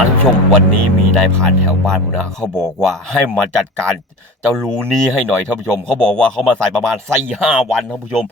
มาท่านผู้ชมวันนี้มีนายผ่านแถวบ้านผมนะเขาบอกว่าให้มาจัดการเจ้ารูนี้ให้หน่อยท่านผู้ชมเขาบอกว่าเขามาใส่ประมาณใส่ห้าวันท่านผู้ชม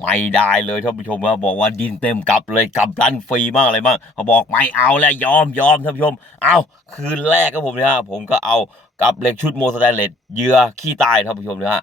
ไม่ได้เลยท่านผู้ชมนะบอกว่าดินเต็มกับเลยกับรันฟรีมากอะไรมากเขาบอกไม่เอาแล้วยอมยอมท่านผู้ชม เอาคืนแรกก็ผมเนี่ยผมก็เอากับเหล็กชุดโมสแตนเลสเยื่อขี้ตายท่านผู้ชมนะฮะ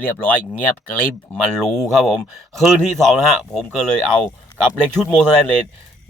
เรียบร้อยเงียบกริบมันรู้ครับผม คืนที่สองนะฮะผมก็เลยเอากับเหล็กชุดโมสแตนเลส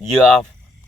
เยื่อ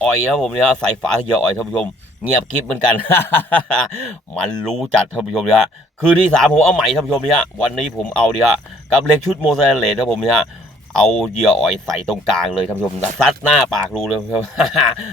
อ่อยครับผมเนี่ยใส่ฝาเหยื่ออ่อยท่านผู้ชม เงียบคลิปเหมือนกัน มันรู้จัดท่านผู้ชมเนี่ยฮะคือที่สามผมเอาใหม่ท่านผู้ชมเนี่ยวันนี้ผมเอาดีฮะกับเล็กชุดโมสแตนเลตครับผมเนี่ย เอาเหยื่ออ่อยใส่ตรงกลางเลยท่านผู้ชมซัดหน้าปากรูเลยท่านผู้ชม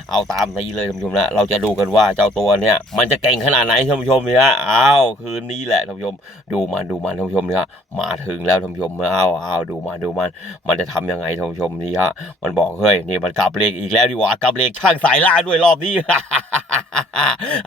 เอาตามนี้เลยท่านผู้ชมนะเราจะดูกันว่าเจ้าตัวเนี่ยมันจะเก่งขนาดไหนท่านผู้ชมเนี่ยอ้าวคืนนี้แหละท่านผู้ชม ดูมันดูมันท่านผู้ชมเนี่ยมาถึงแล้วท่านผู้ชมอ้าวอ้าวดูมันดูมัน มันจะทำยังไงท่านผู้ชมนี่ฮะมันบอกเฮ้ยนี่มันกลับเลขอีกแล้วดีกว่ากลับเลขช่างสายล่าด้วยรอบนี้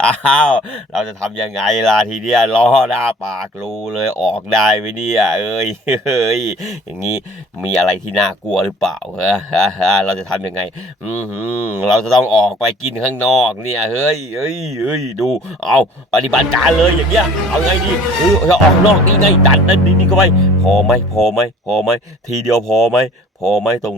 อ้าวเราจะทำยังไงล่ะทีเดียวล้อหน้าปากรูเลยออกได้ไหมเนี่ยเอ้ยเฮ้ยอย่างนี้มีอะไรที่น่ากลัวหรือเปล่าเออเราจะทำยังไง อือหือเราจะต้องออกไปกินข้างนอกเนี่ยเฮ้ยเฮ้ยเฮ้ยดู เอาปฏิบัติการเลยอย่างเงี้ยเอาไงดีเออจะออกนอกนี่ไงดันนั่นนี่นี่เข้าไปพอไหมพอไหมพอไหมทีเดียวพอไหม อไหมตรง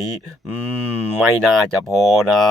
นี้ อืม ไม่น่าจะพอนะ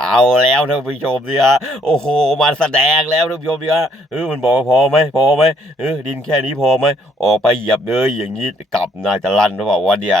เอาแล้วท่านผู้ชมเนี่ยโอ้โหมาแสดงแล้วท่านผู้ชมเนี่ยเออมันบอกว่าพอไหมพอไหมเออดินแค่นี้พอไหมออกไปเหยียบเลยอย่างนี้กลับน่าจะลั่นหรือเปล่าวะเนี่ย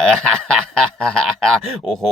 โอ้โห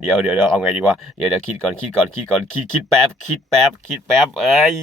เดี๋ยวเดี๋ยวเดี๋ยวเอาไงดีวะเดี๋ยวเดี๋ยวคิดก่อนคิดก่อนคิดก่อนคิดคิดแป๊บคิดแป๊บคิดแป๊บเอ้ย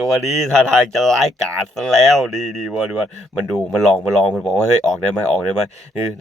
ตัวนี้ท่าทางจะร้ายกาจซะแล้วดีดีวะดีวะมันดูมันลองมันลองมันบอกว่าเฮ้ยออกได้ไหมออกได้ไหม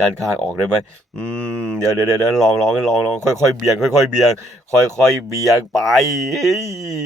ด้านข้างออกได้ไหมอืมเดี๋ยวเดี๋ยวเดี๋ยวลองลองลองลองค่อยค่อยๆเบี่ยงค่อยค่อยๆเบี่ยงค่อยค่อยๆเบี่ยงไป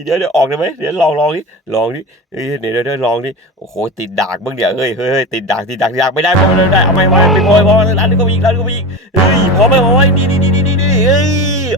เดี๋ยวเดี๋ยวออกได้ไหมเดี๋ยวลองลองดิลองดิเฮ้ยเดี๋ยวเดี๋ยวเดี๋ยวลองดิโอ้โหติดดากบ้างเดี๋ยวเฮ้ยเฮ้ยเฮ้ยติดดากติดดากติดดากไม่ได้ไม่ได้ไม่ได้เอาไม่ไม่ไม่พอไม่พอร้านนี้ก็มีอีกร้านนี้ก็มีอีกเฮ้ยพอไหมพอไหมนี่นี่นี่นี่นี่เฮ้ย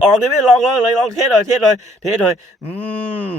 ออกได้ไหมลองลองเลยลองเทสหน่อยเทสหน่อยเทสหน่อยอืม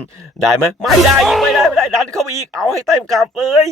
ได้ไหมไม่ได้ไม่ได้ไได้ดันเข้าไปอีกเอาให้เต็มกลับเอ้ย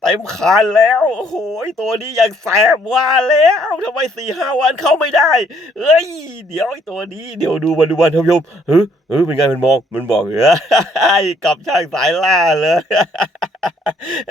เต็มคานแล้วโอ้โหตัวนี้อยังแสบว่าแล้วทำไมสี่ห้าวันเข้าไม่ได้ เอ้ย เดี๋ยวไอ้ตัวนี้เดี๋ยวดูมันดูมันท่านผู้ชมเฮ้ยเฮ้ยเป็นไงมันมองมันบอกเฮ้ยกลับช่างสายล่าเลย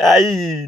ไอ้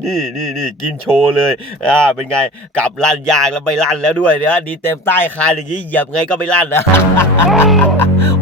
นี่นี่นี่กินโชว์เลยอ่าเป็นไงกลับลั่นยางแล้วไม่ลั่นแล้วด้วยเนี่ยดีเต็มใต้คานอย่างนี้เหยียบไงก็ไม่ลั่นนะ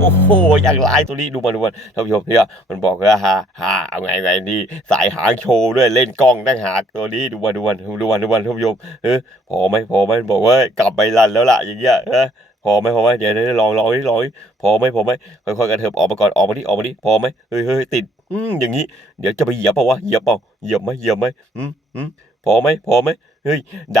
โอ้โหอย่างไรตัวนี้ดูมันดูมันท่านผู้ชมเนี่ยมันบอกว่าฮ่าฮ่าเอาไงไงดีสายหางโชว์ด้วยเล่นกล้องตั้งหากตัวนี้ดูมันดูมันดูมันดูมันท่านผู้ชมเออพอไหมพอไหมมันบอกว่ากลับไปลันแล้วล่ะอย่างเงี้ยเออพอไหมพอไหมเดี๋ยวเดี๋ยวลองลองดิลองดิพอไหมพอไหมค่อยๆกระเถิบออกมาก่อนออกมาดิออกมาดิพอไหมเฮ้ยเฮ้ยติดอืมอย่างนี้ เดี๋ยวจะไปเหยียบเปล่าวะเหยียบเปล่าเหยียบไหมเหยียบไหมอืมอืมพอไหมพอไหมเฮ้ยด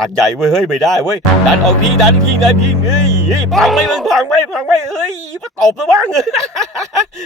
ากใหญ่เว้ยเฮ้ยไม่ได้เว้ยดันออกทีดันทีดันทีเฮ้ยเฮ้ยพังไหมมึงพังไหม พังไหมเฮ้ยมาตบซะบ้าง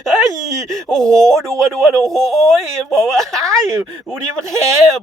เฮ้ยโอ้โห ดูอะดูอะโอ้โหบอกว่าไอ้ดูดีมันเทพ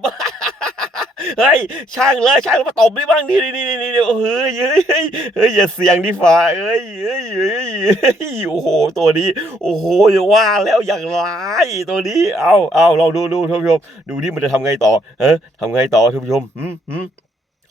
เฮ้ยช่างเลยช่างมาตบได้บ้างนี่นี่นี่นี่เฮ้ยเฮ้ยเฮ้ยเฮ้ยอย่าเสียงดิฟ้าเฮ้ยเฮ้ยเฮ้ยโอ้โหตัวนี้ โอ้โหอย่าว่าแล้วอย่างร้ายตัวนี้ เอาเอาเราดูดูท่านผู้ชมดูที่มันจะทำไงต่อเออทำไงต่อท่านผู้ชมหืมหืม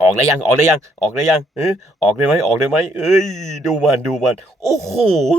ออกได้ยังออกได้ยังออกได้ยังเออออกได้ไหมออกได้ไหมเอ้ย ดูมันดูมัน โอ้โห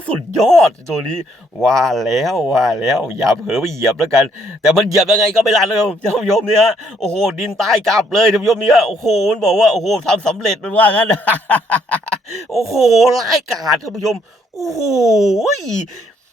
สุดยอดตัวนี้ว่าแล้วว่าแล้วอย่าเผลอไปเหยียบแล้วกัน แต่มันเหยียบยังไงก็ไม่รันเลยท่านผู้ชมเนี่ยโอ้โหดินใต้กลับเลยท่านผู้ชมเนี่ยโอ้โหมันบอกว่าโอ้โหทำสำเร็จมันว่างั้นโอ้โหร้ายกาจท่านผู้ชมโอ้โห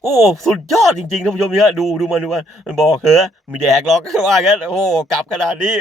โอ้สุดยอดจริงๆท่านผู้ชมเนี่ยดูดูมันดูมันมันบอกเฮ้ยมีแดกหรอกว่างั้นโอ้โหกลับขนาดนี้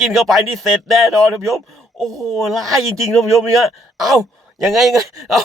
กินเข้าไปนี่เสร็จแน่นอนท่านผู้ชมโอ้โหร้ายจริงๆท่านผู้ชมเนี่ยเอ้ายังไงยังไงเอา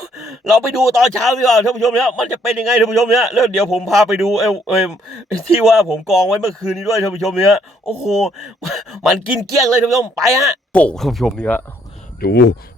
เราไปดูตอนเช้าดีกว่าท่านผู้ชมเนี่ยมันจะเป็นยังไงท่านผู้ชมเนี่ยแล้วเดี๋ยวผมพาไปดูเอ้เอที่ว่าผมกองไว้เมื่อคืนนี้ด้วยท่านผู้ชมเนี่ยโอ้โหมันกินเกลี้ยงเลยท่านผู้ชมไปฮะโอ้ท่านผู้ชมเนี่ยดู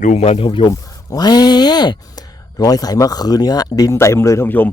ดูมันท่านผู้ชมแหมรอยใสเมื่อคืนนี้ฮะดินเต็มเลยท่านผู้ชม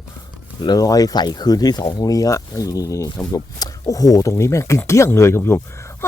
รอยใสคืนที่สองตรงนี้ฮะนี่นี่นี่ท่านผู้ชม โอ้โห ตรงนี้แม่งกินเกลี้ยงเลยท่านผู้ชมแหม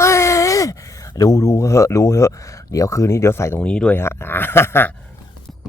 ดูดูเหอะดูเหอะ เดี๋ยวคืนนี้เดี๋ยวใส่ตรงนี้ด้วยฮะ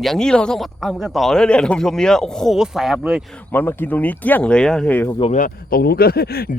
อย่างนี้เราต้องมาตามกันต่อเลยเนี่ยท่านผู้ชมเนี่ยโอ้โหแสบเลย มันมากินตรงนี้เกลี้ยงเลยนะเฮ้ยท่านผู้ชมเนี่ยตรงนู้นก็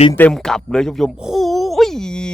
ดินเต็มกลับเลยท่านผู้ชมโอ้ย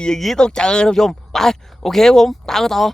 อย่างนี้ต้องเจอท่านผู้ชมไปโอเคผมตามกันต่อ